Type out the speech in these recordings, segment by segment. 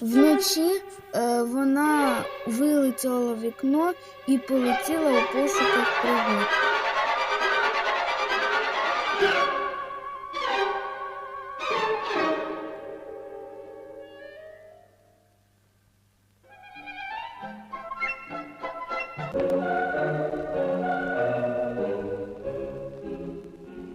Вночі е, вона вилетіла вікно і полетіла у пошуках пригод.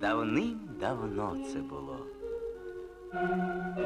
Давним-давно це було.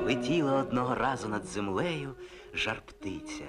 Летіла одного разу над землею жар-птиця.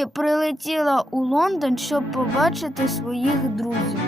І прилетіла у Лондон, щоб побачити своїх друзів.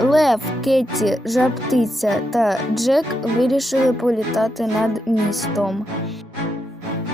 Лев, Кетті, Жаптиця та Джек вирішили політати над містом.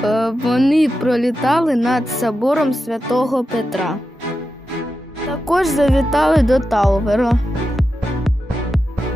Е, Вони пролітали над собором святого Петра. Також завітали до Тауверу.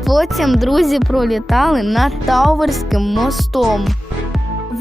Потім друзі пролітали над Тауверським мостом.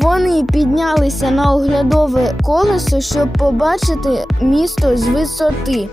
Вони піднялися на оглядове колесо, щоб побачити місто з висоти.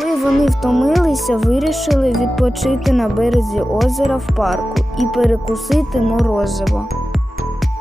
Коли вони втомилися, вирішили відпочити на березі озера в парку і перекусити морозиво.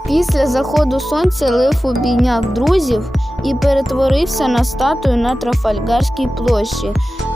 Після заходу сонця Лев обійняв друзів і перетворився на статую на Трафальгарській площі.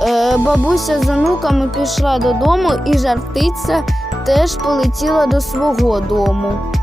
Е, бабуся з онуками пішла додому, і жартиця теж полетіла до свого дому.